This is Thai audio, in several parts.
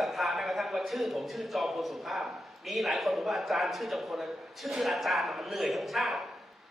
ศรัทธาแม้กระทั่งว่าชื่อ ผมชื่อจอมพลสุภาพ มีหลายคนบอกว่าอาจารย์ชื่อจอมพลชื่ออาจารย์มันเหนื่อยทั้งชาติ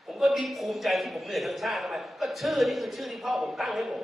ผมก็ดีภูมิใจที่ผมเหนื่อยทั้งชาติทำไมก็ชื่อนี่คือชื่อที่พ่อผมตั้งให้ผม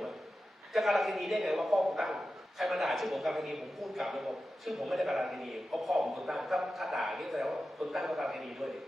จะการันตีได้ไงว่าพ่อผมตั้งใครมาด่าชื่อผมการันตีผมพูดกลับเลยบอกชื่อผมไม่ได้การันตีเพราะพ่อผมคนตั้งถ้าถ้าด่านี้แสดงว่าคนตั้งก็การันตีด้วยดิ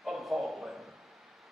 เพราะเป็นพ่อผมมา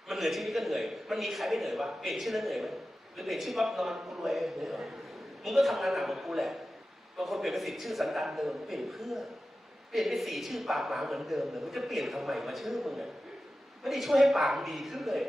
มันเหนื่อยชีวิตก็เหนื่อย มันมีใครไม่เหนื่อยวะเปลี่ยนชื่อแล้วเหนื่อยไหมหรือเปลี่ยนชื่อปั๊บนอนกูรวยเหนื่อยมึงก็ทำงานหนักเหมือนกูแหละ เปลี่ยนเป็นสิชื่อสันดานเดิมเปลี่ยนเพื่อ เปลี่ยนเป็นสีชื่อปากหมาเหมือนเดิมเลยมันจะเปลี่ยนทำไมมาชื่อมึงอะไม่ได้ช่วยให้ปากดีขึ้นเลย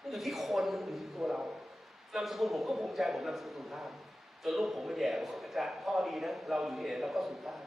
มันอยู่ที่คนมันอยู่ที่ตัวเรานามสกุลผมก็ภูมิใจผมนามสกุลสุภาพจนลูกผมไม่แย่บอกอาจารย์พ่อดีนะเราอยู่ที่ไหนเราก็สุภาพ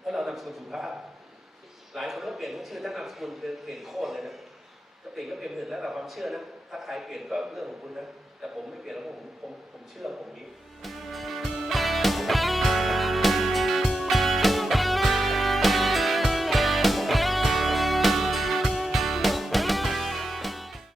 เพราเรานามสกุลสุภาพหลายคนก็เปลี่ยนทั้งชื่อทั้งนามสกุลเปลี่ยนโคตรเลยนะจะเปลี่ยนก็เปลี่ยนเถอะแล้วแต่ความเชื่อนะถ้าใครเปลี่ยนก็เรื่องของคุณนะแต่ผมไม่เปลี่ยนแล้วผมผม